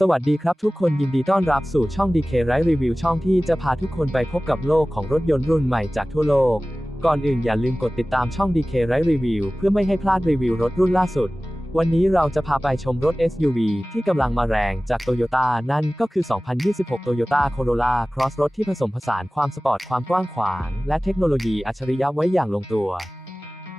สวัสดีครับทุกคนยินดีต้อนรับสู่ช่อง DK r i รีวิวช่องที่จะพาทุกคนไปพบกับโลกของรถยนต์รุ่นใหม่จากทั่วโลก ก่อนอื่นอย่าลืมกดติดตามช่อง DK r i รีวิวเพื่อไม่ให้พลาดรีวิวรถรุ่นล่าสุด วันนี้เราจะพาไปชมรถ SUV ที่กำลังมาแรงจาก Toyota นั่นก็คือ 2026 Toyota Corolla Cross รถที่ผสมผสานความสปอร์ตความกว้างขวาง และเทคโนโลยีอัจฉริยะไว้อย่างลงตัว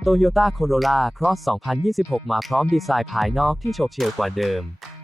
Toyota Corolla Cross 2026 มาพร้อมดีไซน์ภายนอกที่โฉบเฉี่ยวกว่าเดิม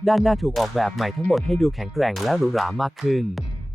ด้านหน้าถูกออกแบบใหม่ทั้งหมดให้ดูแข็งแกร่งและหรูหรามากขึ้น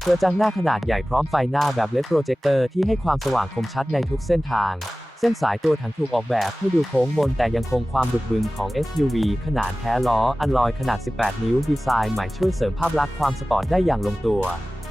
กระจังหน้าขนาดใหญ่พร้อมไฟหน้าแบบเลดโปรเจคเตอร์ที่ให้ความสว่างคมชัดในทุกเส้นทาง เส้นสายตัวถังถูกออกแบบให้ดูโค้งมนแต่ยังคงความบึกบึนของ SUV ขนาดแท้ล้ออันลอยขนาด 18 นิ้วดีไซน์ใหม่ช่วยเสริมภาพลักษณ์ความสปอร์ตได้อย่างลงตัว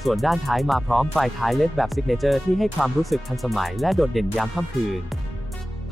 ส่วนด้านท้ายมาพร้อมไฟท้ายเลดแบบซิกเนเจอร์ที่ให้ความรู้สึกทันสมัยและโดดเด่นยามค่ำคืน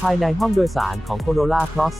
ภายในห้องโดยสารของ Corolla Cross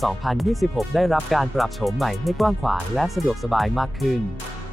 2026 ได้รับการปรับโฉมใหม่ให้กว้างขวางและสะดวกสบายมากขึ้น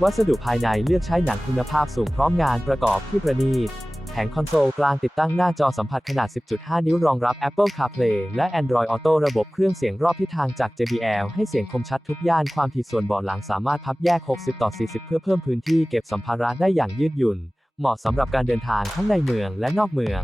วัสดุภายในเลือกใช้หนังคุณภาพสูงพร้อมงานประกอบที่ประณีต แผงคอนโซลกลางติดตั้งหน้าจอสัมผัสขนาด 10.5 นิ้วรองรับ Apple CarPlay และ Android Auto ระบบเครื่องเสียงรอบทิศทางจาก JBL ให้เสียงคมชัดทุกย่านความถี่ส่วนเบาะหลังสามารถพับแยก 60 ต่อ 40 เพื่อเพิ่มพื้นที่เก็บสัมภาระได้อย่างยืดหยุ่น เหมาะสำหรับการเดินทางทั้งในเมืองและนอกเมือง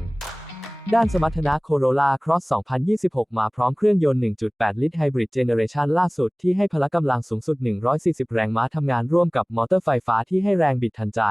ด้านสมรรถนะ Corolla Cross 2026 มาพร้อมเครื่องยนต์ 1.8 ลิตรไฮบริดเจเนเรชันล่าสุดที่ให้พละกำลังสูงสุด 140 แรงม้าทำงานร่วมกับมอเตอร์ไฟฟ้าที่ให้แรงบิดทันใจ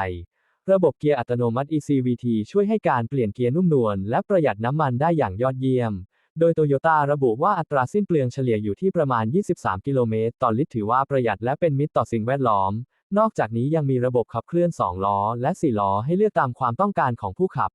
ระบบเกียร์อัตโนมัติ ECVT ช่วยให้การเปลี่ยนเกียร์นุ่มนวลและประหยัดน้ำมันได้อย่างยอดเยี่ยม โดยโตโยต้าระบุว่าอัตราสิ้นเปลืองเฉลี่ยอยู่ที่ประมาณ 23 กิโลเมตรต่อลิตรถือว่าประหยัดและเป็นมิตรต่อสิ่งแวดล้อม นอกจากนี้ยังมีระบบขับเคลื่อน 2 ล้อ และ 4 ล้อให้เลือกตามความต้องการของผู้ขับ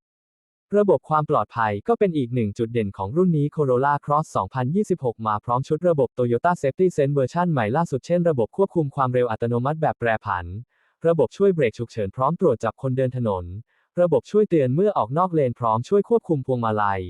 ระบบความปลอดภัยก็เป็นอีกหนึ่งจุดเด่นของรุ่นนี้ Corolla Cross 2026 มาพร้อมชุดระบบ Toyota Safety Sense เวอร์ชันใหม่ล่าสุดเช่นระบบควบคุมความเร็วอัตโนมัติแบบแปรผัน ระบบช่วยเบรกฉุกเฉินพร้อมตรวจจับคนเดินถนน ระบบช่วยเตือนเมื่อออกนอกเลนพร้อมช่วยควบคุมพวงมาลัย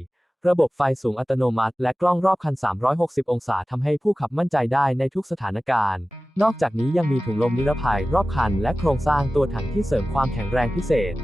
ระบบไฟสูงอัตโนมัติ และกล้องรอบคัน 360 องศาทำให้ผู้ขับมั่นใจได้ในทุกสถานการณ์ นอกจากนี้ยังมีถุงลมนิรภัยรอบคัน และโครงสร้างตัวถังที่เสริมความแข็งแรงพิเศษ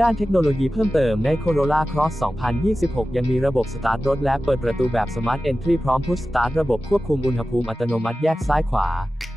ด้านเทคโนโลยีเพิ่มเติมใน Corolla Cross 2026 ยังมีระบบสตาร์ทรถและเปิดประตูแบบ Smart Entry พร้อม Push Start ระบบควบคุมอุณหภูมิอัตโนมัติแยกซ้ายขวา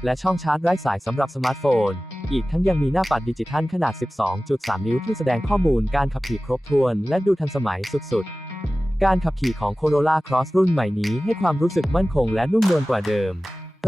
และช่องชาร์จไร้สายสำหรับสมาร์ทโฟน อีกทั้งยังมีหน้าปัดดิจิทัลขนาด 12.3 นิ้วที่แสดงข้อมูลการขับขี่ครบถ้วน และดูทันสมัยสุดๆ การขับขี่ของ Corolla Cross รุ่นใหม่นี้ให้ความรู้สึกมั่นคงและนุ่มนวลกว่าเดิม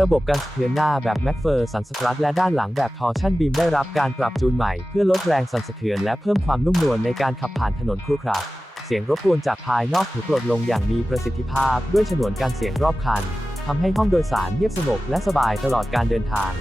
ระบบการสะเทือนหน้าแบบ m a c p h e r สันสตรัทและด้านหลังแบบ Torsion Beam ได้รับการปรับจูนใหม่ เพื่อลดแรงสั่นสะเทือนและเพิ่มความนุ่มนวลในการขับผ่านถนนครุขระเสียงรบกวนจากภายนอกถูกลดลงอย่างมีประสิทธิภาพ ด้วยฉนวนการเสียงรอบคันทำให้ห้องโดยสารเงียบสงบและสบายตลอดการเดินทาง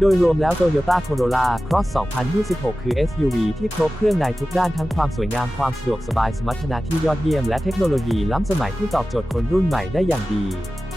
โดยรวมแล้ว Toyota Corolla Cross 2026 คือ SUV ที่ครบเครื่องในทุกด้านทั้งความสวยงามความสะดวกสบายสมรรถนะที่ยอดเยี่ยมและเทคโนโลยีล้ำสมัยที่ตอบโจทย์คนรุ่นใหม่ได้อย่างดี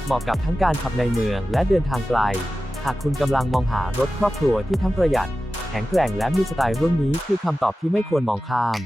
เหมาะกับทั้งการขับในเมืองและเดินทางไกล หากคุณกำลังมองหารถครอบครัวที่ทั้งประหยัด แข็งแกร่งและมีสไตล์รุ่นนี้คือคำตอบที่ไม่ควรมองข้าม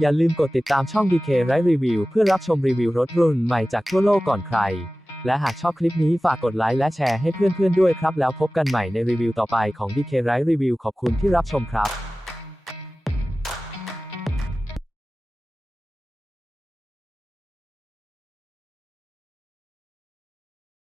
อย่าลืมกดติดตามช่อง DK ไรรีวิวเพื่อรับชมรีวิวรถรุ่นใหม่จากทั่วโลกก่อนใคร และหากชอบคลิปนี้ฝากกดไลค์และแชร์ให้เพื่อนๆด้วยครับ แล้วพบกันใหม่ในรีวิวต่อไปของ DK ไรรีวิวขอบคุณที่รับชมครับ